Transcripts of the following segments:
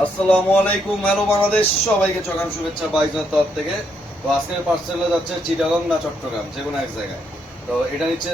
আসসালামু আলাইকুম, হ্যালো বাংলাদেশ, সবাইকে চকাম শুভেচ্ছা বাইজনের তরফ থেকে। তো আজকের পার্সেলে যাচ্ছে চিটাগং না চট্টগ্রাম, যে কোনো এক জায়গায়। তো এটা নিচ্ছে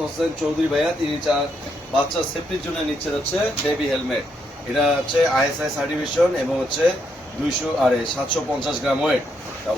হোসেন চৌধুরী ভাইয়া, তিনি চার বাচ্চা সেফটির জন্য হচ্ছে বেবি হেলমেট এটা হচ্ছে আইএসআই সার্টিফিকেশন এবং হচ্ছে দুইশো, আরে, সাতশো পঞ্চাশ গ্রাম ওয়েট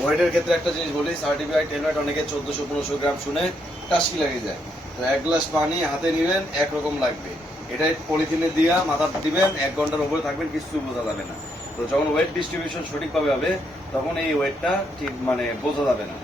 ওয়েটের ক্ষেত্রে একটা জিনিস বলি সার্টিফাইড হেলমেট অনেকে চোদ্দশো, পনেরোশো গ্রাম শুনে টাস্কি লেগে যায় তো এক গ্লাস পানি হাতে নিবেন, একরকম লাগবে। এটাই পলিথিনে দিয়া মাথা দিবেন, এক ঘণ্টার উপরে থাকবেন কিছু বোঝা যাবে না। তো যখন ওয়েট ডিস্ট্রিবিউশন সঠিকভাবে হবে, তখন এই ওয়েটটা ঠিক মানে বোঝা যাবে না।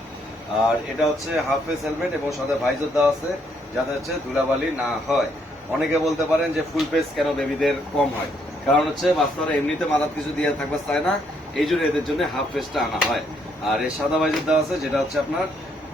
আর এটা হচ্ছে হাফ ফেস হেলমেট এবং সাথে ভাইজার দেওয়া আছে, যাতে হচ্ছে ধুলাবালি না হয়। অনেকে বলতে পারেন যে ফুল ফেস কেন বেবিদের কম হয়? কারণ হচ্ছে বাচ্চারা এমনিতে মাথা কিছু দিয়ে থাকবে, চায় না। এই জন্য এদের জন্য হাফ ফেসটা আনা হয়। আর এই সাদা ভাইজার দেওয়া আছে, যেটা হচ্ছে আপনার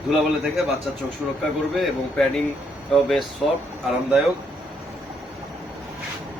ধুলাবালি থেকে বাচ্চার চোখ সুরক্ষা করবে এবং প্যাডিংটাও বেশ সফট আরামদায়ক।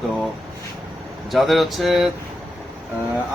তো যাদের হচ্ছে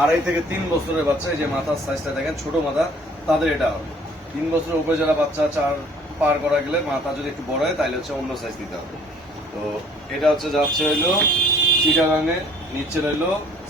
আড়াই থেকে তিন বছরের বাচ্চা, এই যে মাথার সাইজটা দেখেন, ছোট মাথা, তাদের এটা হবে। তিন বছরের উপরে যারা বাচ্চা চার পার করা গেলে মাথা যদি একটু বড় হয় তাহলে হচ্ছে অন্য সাইজ দিতে হবে। তো এটা হচ্ছে যাচ্ছে হইল চিটাগাঙে নিচ্ছে রইল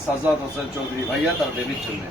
সাজাদ হোসেন চৌধুরী ভাইয়া, তার বেবির জন্য।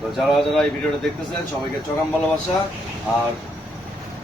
তো যারা যারা এই ভিডিওটা দেখতেছেন, সবাইকে চকাম ভালোবাসা, আর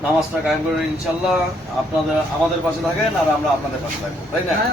নামাজটা কায়েম করে ইনশাল্লাহ আপনাদের আমাদের পাশে থাকেন আর আমরা আপনাদের পাশে থাকব তাই না? হ্যাঁ।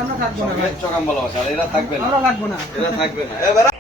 চকাম ভালোবাসা আর এরা থাকবে না। এরা থাকবে না।